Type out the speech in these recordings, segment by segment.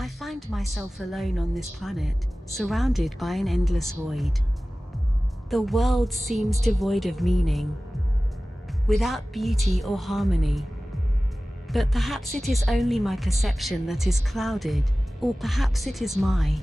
I find myself alone on this planet, surrounded by an endless void. The world seems devoid of meaning, without beauty or harmony. But perhaps it is only my perception that is clouded, or perhaps it is my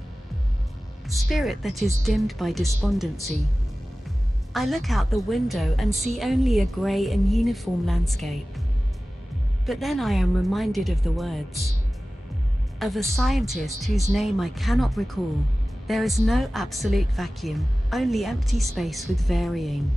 spirit that is dimmed by despondency. I look out the window and see only a grey and uniform landscape. But then I am reminded of the words of a scientist whose name I cannot recall. There is no absolute vacuum, only empty space with varying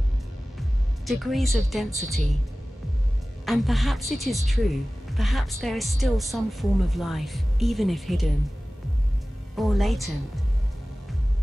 degrees of density. And perhaps it is true, perhaps there is still some form of life, even if hidden or latent.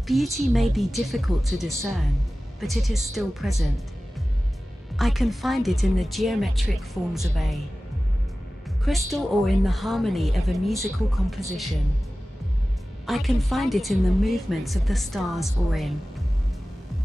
Beauty may be difficult to discern, but it is still present. I can find it in the geometric forms of a crystal or in the harmony of a musical composition. I can find it in the movements of the stars or in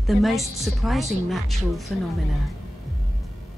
the most surprising natural phenomena.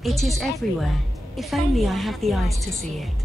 It is everywhere, if only I have the eyes to see it.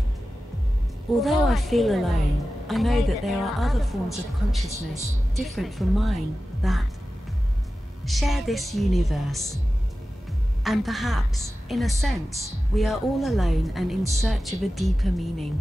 Although I feel alone, I know that there are other forms of consciousness, different from mine, that share this universe. And perhaps, in a sense, we are all alone and in search of a deeper meaning.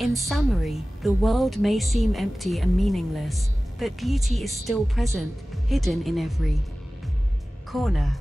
In summary, the world may seem empty and meaningless, but beauty is still present, hidden in every corner.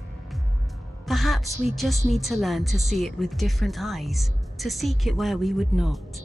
Perhaps we just need to learn to see it with different eyes, to seek it where we would not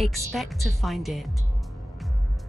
expect to find it.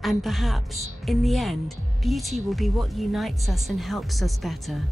And perhaps, in the end, beauty will be what unites us and helps us better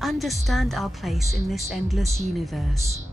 understand our place in this endless universe.